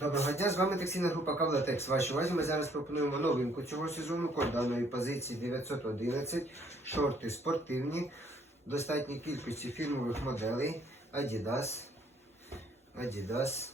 Доброго дня, з вами таксійна група Кавлатекс. Вашій увазі ми зараз пропонуємо новинку цього сезону. Код даної позиції 911. Шорти спортивні, достатній кількості фірмових моделей Adidas, Adidas,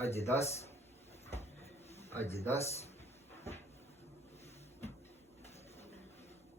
Adidas, Adidas,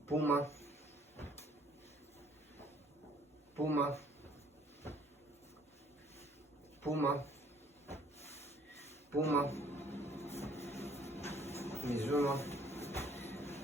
Puma, Puma, Puma, Puma, Mizuno,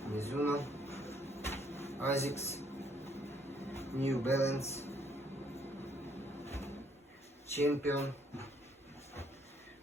Mizuno, Asics, New Balance, Champion.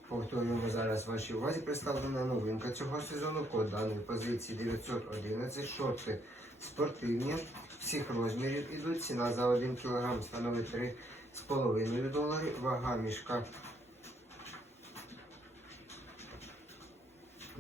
Повторюємо зараз вашій увазі представлена новинка цього сезону. Код даної позиції 911. Шорти спортивні. Всіх розмірів ідуть. Ціна за 1 кг становить 3,5 доларів. Вага мішка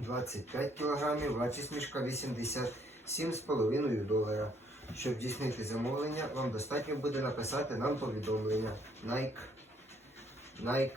25 кг, вартість мішка 87,5 долара. Щоб здійснити замовлення, вам достатньо буде написати нам повідомлення. Nike, Nike,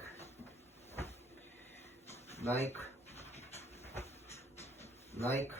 Nike, Nike,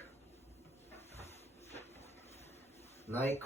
Nike,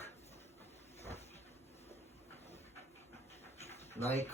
Nike,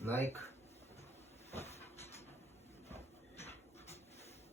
Nike.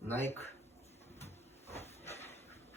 Nike.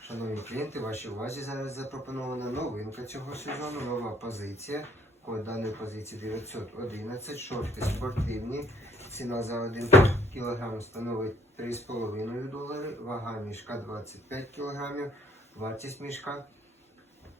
Шановні клієнти, вашій увазі зараз запропонована новинка цього сезону, нова позиція. Код даної позиції 911, шорти спортивні. Ціна за 1 кг становить 3,5 долари, вага мішка 25 кг, вартість мішка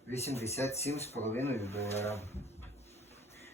87,5 долара.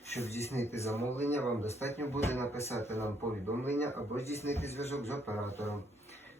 Щоб здійснити замовлення, вам достатньо буде написати нам повідомлення або здійснити зв'язок з оператором.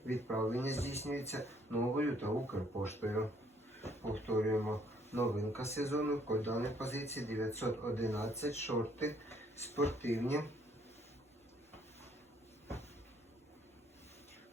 Відправлення здійснюється новою та Укрпоштою. Повторюємо, новинка сезону, код даної позиції 911, шорти спортивні.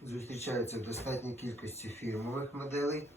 Зустрічаються в достатній кількості фірмових моделей.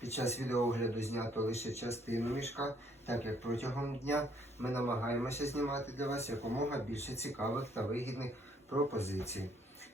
Під час відеоогляду знято лише частину мішка, так як протягом дня ми намагаємося знімати для вас якомога більше цікавих та вигідних пропозицій.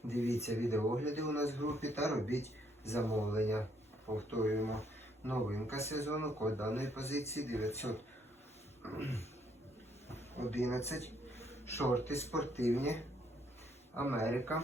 Дивіться відеоогляди у нас в групі та робіть замовлення. Повторюємо, новинка сезону, код даної позиції 911. Шорти спортивні. Америка.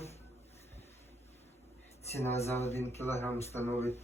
Ціна за 1 кг становить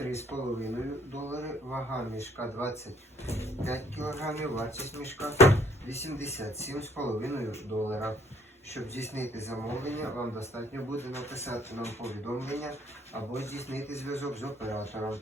3,5 долари. Вага мішка 25 кг, вартість мішка 87,5 долара. Щоб здійснити замовлення, вам достатньо буде написати нам повідомлення або здійснити зв'язок з оператором.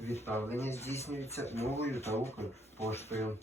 Відправлення здійснюється новою та Укрпоштою.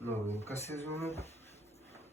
Новинка сезону.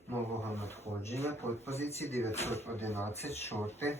Нового надходження. Код позиції 911. Шорти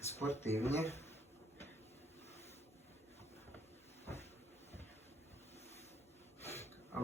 спортивні.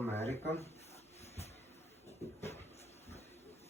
Америка.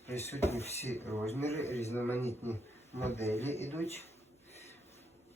Присутні всі розміри, різноманітні моделі йдуть.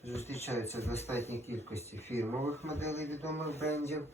Зустрічаються достатній кількості фірмових моделей відомих брендів.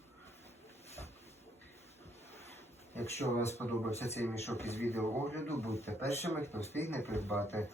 Якщо вам сподобався цей мішок із відеоогляду, будьте першими, хто встигне придбати.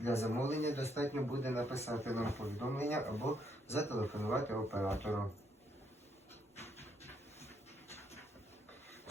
Для замовлення достатньо буде написати нам повідомлення або зателефонувати оператору.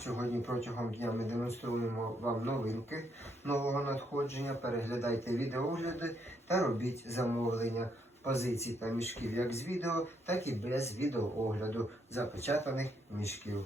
Сьогодні протягом дня ми демонструємо вам новинки нового надходження. Переглядайте відеогляди та робіть замовлення позицій та мішків як з відео, так і без відеоогляду запечатаних мішків.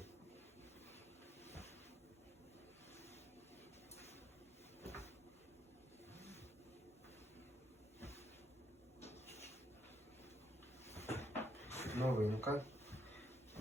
Новинка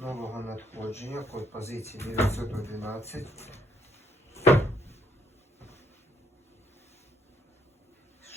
нового надходження, код позиції 911.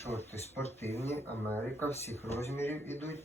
Шорти спортивні, Америка, всіх розмірів ідуть.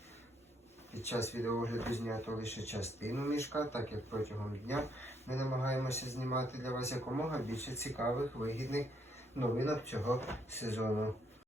Під час відеогляду знято лише частину мішка, так як протягом дня ми намагаємося знімати для вас якомога більше цікавих, вигідних новинок цього сезону.